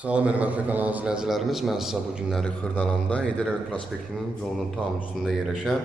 Salam hörmətli kanal izləyicilərimiz, mən sizə bu günləri Xırdalanda Heydər prospektinin yolunun tam üstündə yerləşən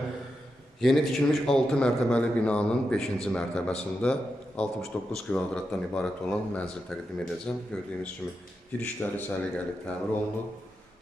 yeni tikilmiş 6 mərtəbəli binanın 5-ci mərtəbəsində 69 kvadratdan ibarət olan mənzil təqdim edəcəm. Gördüyünüz kimi girişləri səliqəli təmir olunub.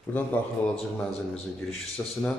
Buradan daxil olacaq mənzilimizin giriş hissəsinə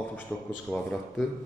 69 kvadratdır.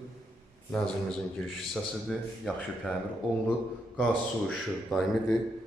Mənzilimizin giriş hissəsidir. Yaxşı təmir olunub. Qaz, su, işıq daimidir.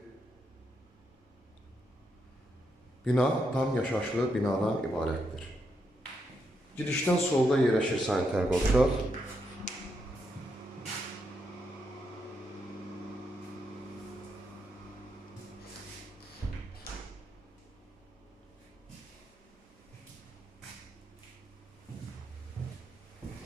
Bina tam yaşayışlı binadan ibarətdir. Girişdən solda yerləşir sanitar qovşaq.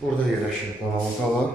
Burada yerləşir qonaq otağı.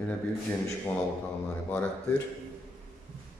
Elə bir geniş qonaq otağından ibarətdir.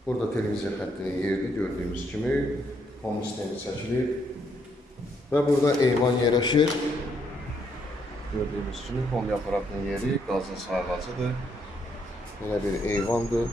Burada televiziya xəttinin yeridir gördüyümüz kimi. Home sistemi çəkilir. Və burada eyvan yerləşir. Gördüyümüz kimi kombi aparatının yeri qazın sayğacıdır. Belə bir eyvandır.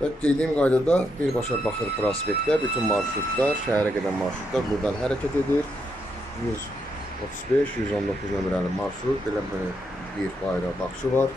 Və dediyim qaydada birbaşa baxır prospektə bütün marşrutlar, şəhərə gedən marşrutlar buradan hərəkət edir. 135, 119 nömrəli marşrut, belə bir bir bayrağı baxışı var.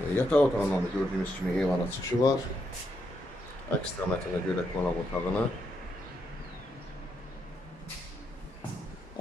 E, Yataq otağından da gördüyümüz kimi eyvana çıxışı var. Əks istiqamətində görə qonaq otağına.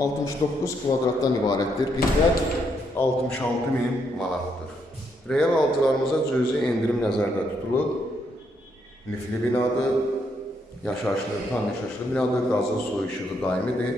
69 kvadratdan ibarətdir. Qiymət 66 min manatdır. Real alıcılarımıza cüzi endirim nəzərdə tutulub. Lifli binadır, yaşayışlı, tam yaşayışlı binadır, qazı, su, işığı daimidir,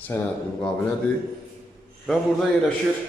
sənəd müqavilədir. Və burada yerləşir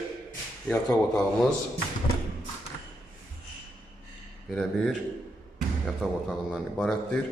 yataq otağımız. Belə bir yataq otağından ibarətdir.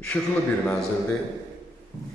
İşıqlı bir mənzildir.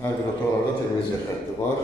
Hər bir otaqlarda televiziya xətti var.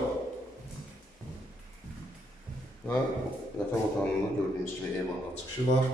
Və yataq otağında gördüyünüz kimi eyvandan çıxışı var.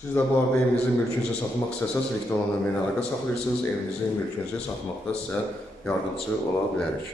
Siz də bu arada evinizi mülkünüzü satmaq istəsəz, linkdə olan nömrəni əlaqə saxlayırsınız. Evinizi mülkünüzü satmaqda sizə yardımcı ola bilərik.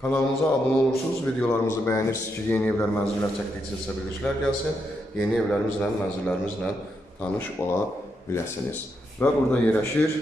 Kanalımıza abunə olursunuz, videolarımızı bəyənirsiniz ki, yeni evlər, mənzillər çəkdikcə sizə bildirişlər gəlsin. Yeni evlərimizlə, mənzillərimizlə tanış ola biləsiniz. Və burada yerləşir,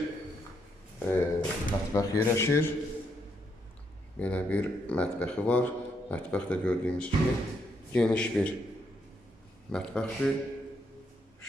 e, mətbəx yerləşir. Belə bir mətbəxi var. Mətbəx də gördüyümüz kimi geniş bir mətbəxdir.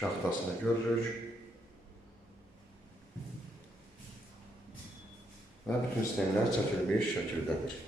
Şaxtasını görürük. Və bütün sistemlər çəkilmiş şəkildədir.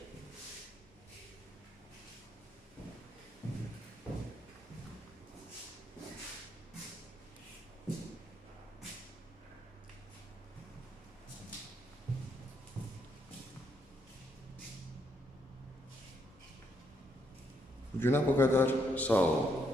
Güne bakader sağ olun.